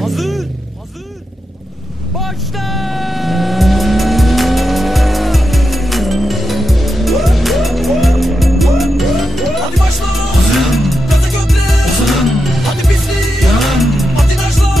Hazır. Hazır. Başla. Hadi başla! Gaza gömle Hadi pislik Hadi naşla!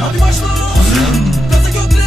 Hadi başla! Gaza gömle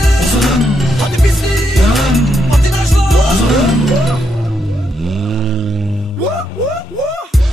Hadi pislik Hadi naşla!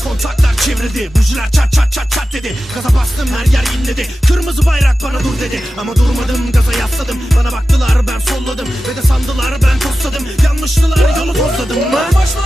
Kontaklar çevrildi Bujiler çat çat dedi. Gaza bastım her yer inledi. Kırmızı bayrak bana dur dedi. Ama durmadım gaza yasladım. Bana baktılar ben solladım. Ve de sandılar ben tosladım. Yanlıştılar yolu tozladım Hadi başla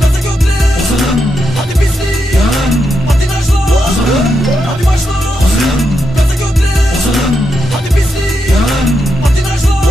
Gaza gömle Hadi pislik Hadi naşla Hadi başla. Gaza gömle Hadi pislik Hadi naşla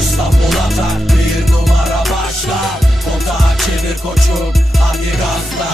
İstanbul atar bir numara başla. Kontağı çevir koçum hadi gazla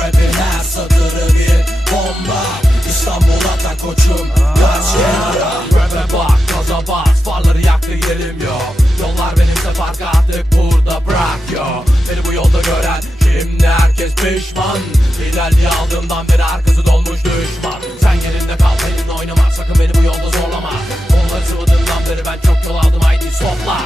rapin her satırı bir bomba. İstanbul atar koçum kaç kenara Rap'e bak gaza bas farları yaktı yerim yok. Yollar benimse fark artık burada bırak yo Beni bu yolda gören şimdi herkes pişman. Liderliği aldığımdan beri arkası dolmuş düşman. Sen yerinde kal benimle oynama sakın beni bu yolda zorlama. Onları sıvadığımdan beri ben çok yol aldım haydi stopla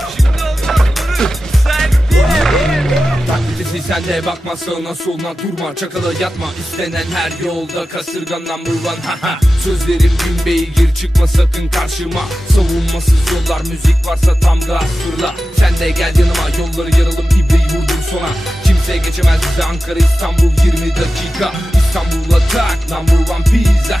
sen de bakma sağına soluna durma. Çakala yatma istenen her yolda Kasırgan number one haha Sözlerim gün beygir çıkma sakın karşıma. Savunmasız yollar müzik varsa tam gaz fırla. Sen de gel yanıma yolları yaralım ibreyi vurdur sona. Kimse geçemez bize Ankara İstanbul 20 dakika. İstanbul'a tak number one pizza.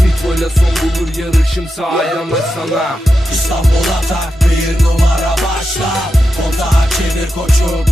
Nitro'yla son bulur yarışım sağlayamak sana İstanbul'a tak bir numara başla. Kontağı çevir koçum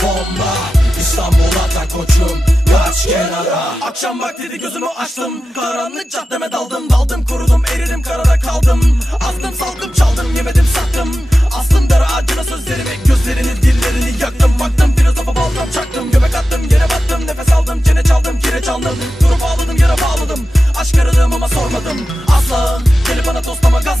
koçum kaç kenara. Akşam vaktiydi gözümü açtım. Karanlık caddeme daldım. Daldım kurudum eridim karada kaldım. Astım saldım çaldım yemedim sattım. Astım dara ağacına sözlerimi gözlerini dillerini yaktım. Baktım filozofa baltam çaktım. Göbek attım yere battım. Nefes aldım çene çaldım kireç aldım Durup ağladım yara bağladım. Aşk aradım ama sormadım. Asla Gelip bana tostlama gazla